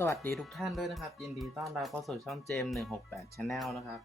สวัสดีทุกท่านด้วยนะครับ ยินดีต้อนรับเข้าสู่ช่องเจม168 Channel นะครับ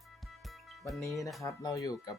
วันนี้นะครับเราอยู่กับ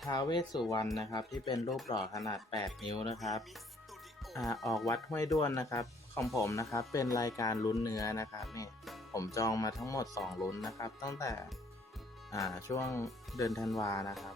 ท้าวเวสสุวรรณนะครับ ที่เป็นรูปหล่อขนาด 8 นิ้วนะครับอ่าออกวัดห้วยด้วนนะครับ ของผมนะครับเป็นรายการลุ้นเนื้อนะครับนี่ผมจองมาทั้งหมด 2 ลุ้นนะครับ ตั้งแต่อ่าช่วงเดือนธันวานะครับ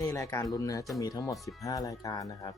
นี่รายการลุ้นเนื้อจะมีทั้งหมด 15 รายการนะครับ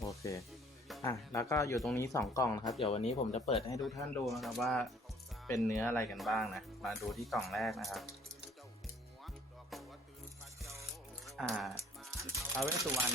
โอเค อะแล้วก็อยู่ตรงนี้สองกล่องนะครับ เดี๋ยววันนี้ผมจะเปิดให้ทุกท่านดูนะครับว่าเป็นเนื้ออะไรกันบ้างนะ มาดูที่กล่องแรกนะครับ อ่าพระเวสสุวรรณ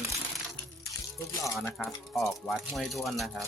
รูปหล่อนะครับ ออกวัดห้วยด้วนนะครับ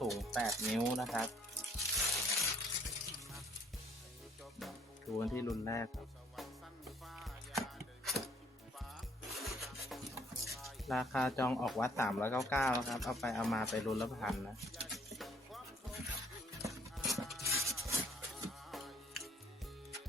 สูง 8 นิ้วนะครับดูกันที่รุ่นแรกครับ ราคาจองออกวัดสามร้อยเก้าเก้าครับ เอาไปเอามาไปรุนละพันนะ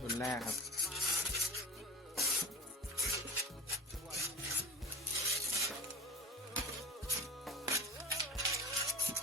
รุ่นแรกครับ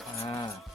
อ่า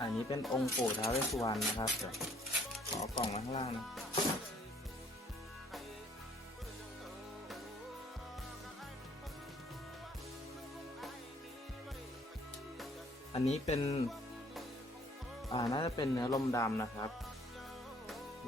อันนี้เป็นองค์ปู่ท้าวเวสสุวรรณนะครับเดี๋ยวขอกล่องไว้ข้างล่างนะ อันนี้เป็น อ่า น่าจะเป็นเนื้อลมดำนะครับ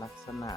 ลักษณะ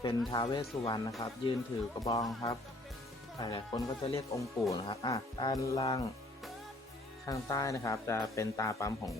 เป็นท้าเวสสุวรรณนะครับ ยืนถือกระบองครับ หลายๆคนก็จะเรียกองค์ปู่นะครับ อะด้านล่างข้างใต้นะครับ จะเป็นตาปั๊มของ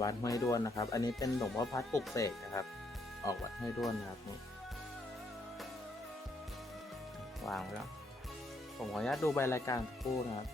วัดห้วยด้วนนะครับ อันนี้เป็นหลวงพ่อพัดปลุกเสกนะครับ ออกวัดห้วยด้วนนะครับ วางไว้แล้ว ผมขออนุญาตดูใบรายการคู่นะครับ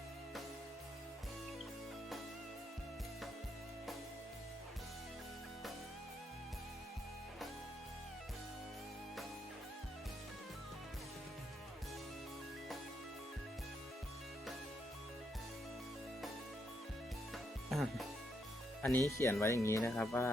อันนี้เขียนไว้อย่างนี้นะครับว่า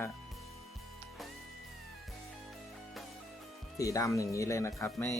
สีดำอย่างนี้เลยนะครับ ไม่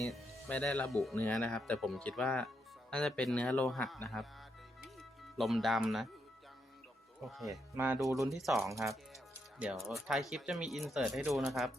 ไม่ได้ระบุเนื้อนะครับ แต่ผมคิดว่าน่าจะเป็นเนื้อโลหะนะครับ ลมดำนะ โอเค มาดูรุ่นที่สองครับ เดี๋ยวท้ายคลิปจะมีอินเสิร์ตให้ดูนะครับ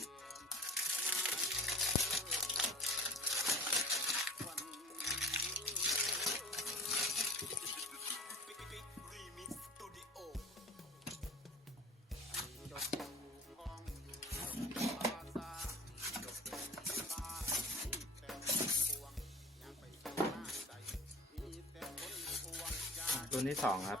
รุ่นที่สองครับ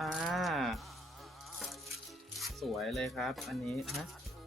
อ่า สวยเลยครับ อันนี้ฮะ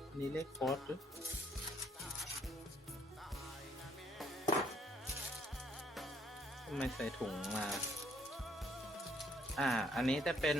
อันนี้เลขโค้ดหรือทำไมใส่ถุงมา อ่า อันนี้จะเป็น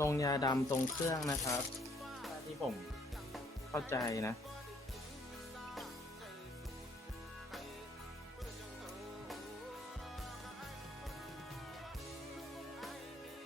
ลงยาดำตรงเครื่องนะครับ ที่ผมเข้าใจนะ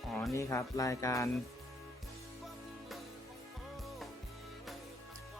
อ๋อ นี่ครับ รายการ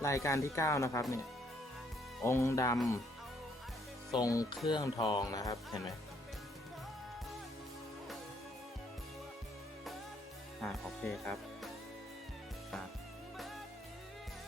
รายการที่เก้านะครับเนี่ย องค์ดำทรงเครื่องทองนะครับ เห็นไหมอ่าโอเคครับอ่า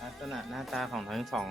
ลักษณะหน้าตาของทั้งสอง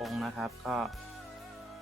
องค์นะครับ ก็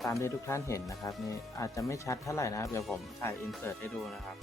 ตามที่ทุกท่านเห็นนะครับ นี่อาจจะไม่ชัดเท่าไหร่นะครับ เดี๋ยวผมถ่ายอินเสิร์ตให้ดูนะครับ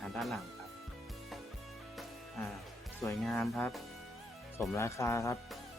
อ่าด้านหลังครับ อ่า สวยงามครับ สมราคาครับ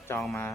จองมา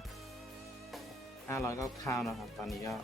ห้าร้อยก็ข้าวนะครับ ตอนนี้ก็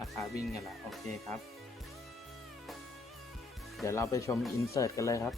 ราคาวิ่งกันละโอเคครับ เดี๋ยวเราไปชมอินเสิร์ตกันเลยครับ